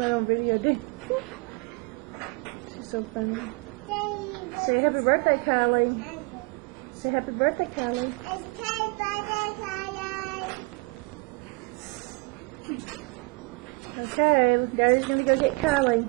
that own video, dude. She's so funny. Say happy birthday, Kylie. Say happy birthday, Kylie. Okay, Daddy's gonna go get Kylie.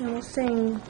And we'll sing.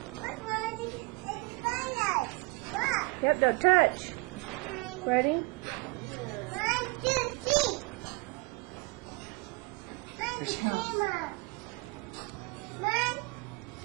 Yep, don't touch. Ready?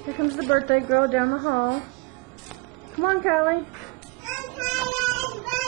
Here comes the birthday girl down the hall. Come on, Kylie.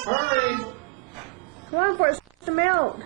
Hurry! Come on, for it to melt.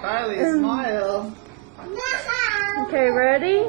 Kylie, smile. okay, ready?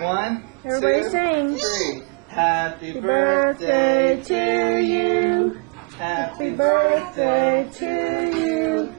One, Everybody two, sing. three. Happy birthday to you. Happy birthday to you.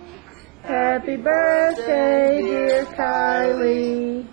Happy birthday, dear Kylie.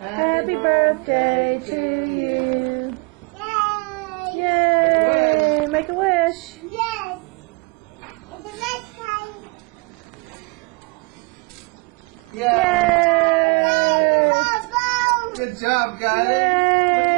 Happy birthday to you. Yay! Yay! Make a wish. Yes. It's a red kite. Yeah. Yay! Good job, Kylie. Yay!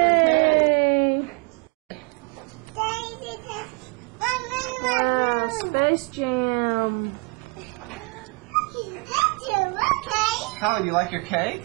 Wow. Space Jam. That's okay. Kylie, do you like your cake?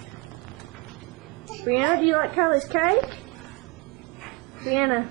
Brianna, do you like Kylie's cake? Brianna,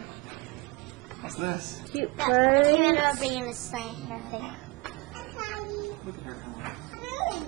What's this? cute You're place. gonna be in the same thing. Look at her. Kylie.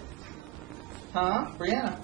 Huh? Brianna.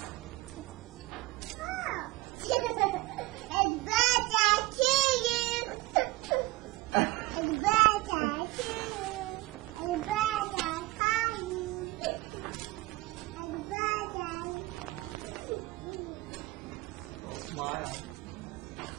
Smile.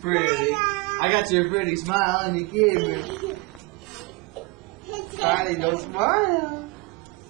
Pretty. I got your pretty smile and you gave me. Kylie, don't smile.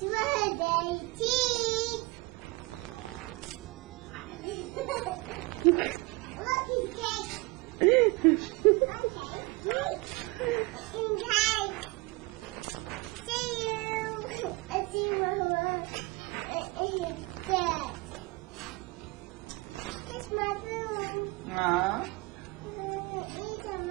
Birthday cheese.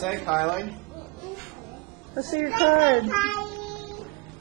say, Kylie? Let's see your card.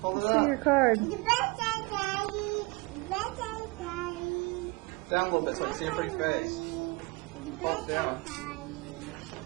Hold it Let's see your card. The birthday daddy. Birthday daddy. Down a little bit so I can see your pretty face. Hold it down.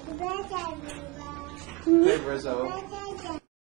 The Hey, Rizzo. Birthday daddy.